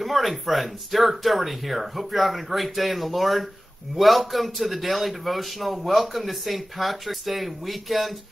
Good morning, friends. Derek Doherty here. Hope you're having a great day in the Lord. Welcome to the daily devotional. Welcome to St. Patrick's Day weekend.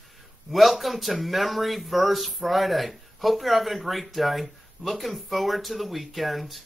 Welcome to Memory Verse Friday. Hope you're having a great day. Looking forward to the weekend.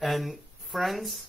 And friends,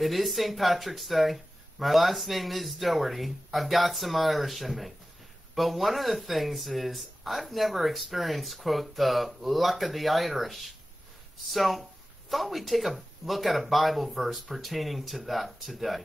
it is St. Patrick's Day. My last name is Doherty. I've got some Irish in me. But one of the things is I've never experienced, quote, the luck of the Irish. So thought we'd take a look at a Bible verse pertaining to that today.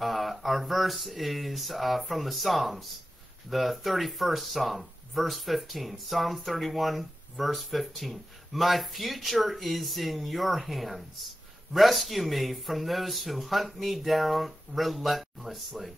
Uh, our verse is uh, from the Psalms, the 31st Psalm, verse 15. Psalm 31, verse 15. My future is in your hands. Rescue me from those who hunt me down relentlessly.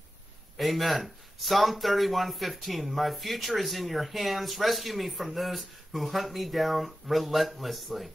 Amen. Psalm 31:15 My future is in your hands. Rescue me from those who hunt me down relentlessly.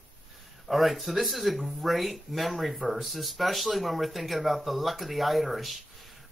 All right, so this is a great memory verse, especially when we're thinking about the luck of the Irish.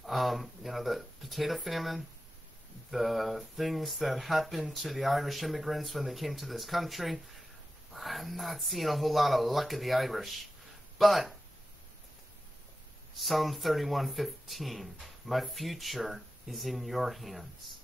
Um, you know, the potato famine, the things that happened to the Irish immigrants when they came to this country. I'm not seeing a whole lot of luck of the Irish. But Psalm 31:15, my future is in your hands.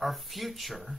Our future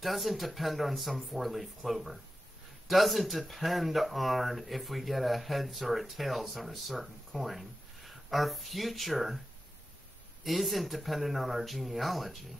doesn't depend on some four-leaf clover doesn't depend on if we get a heads or a tails on a certain coin. Our future isn't dependent on our genealogy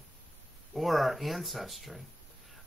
or our ancestry.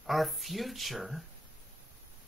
Our future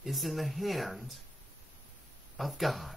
is in the hand of God.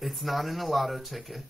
It's not in a lotto ticket.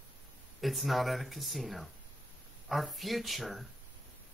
It's not at a casino. Our future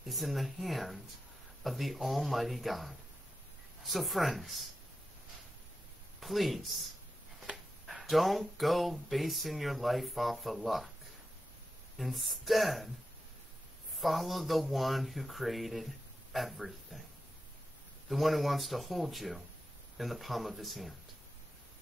is in the hand of the Almighty God. So, friends, please don't go basing your life off of luck. Instead, follow the one who created everything, the one who wants to hold you in the palm of his hand.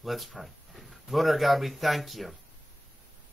Let's pray. Lord our God, we thank you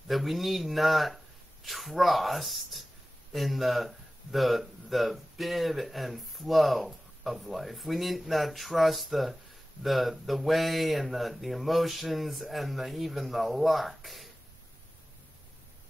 that we need not trust in the the the bib and flow of life. We need not trust the the the way and the, the emotions and the, even the luck.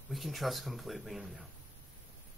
We can trust completely in you.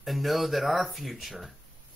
And know that our future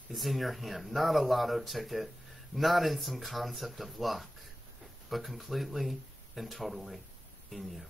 is in your hand. Not a lotto ticket, not in some concept of luck, but completely and totally in you.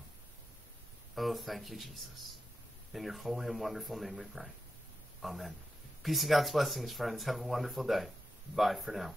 Oh, thank you, Jesus. In your holy and wonderful name we pray. Amen. Peace and God's blessings, friends. Have a wonderful day. Bye for now.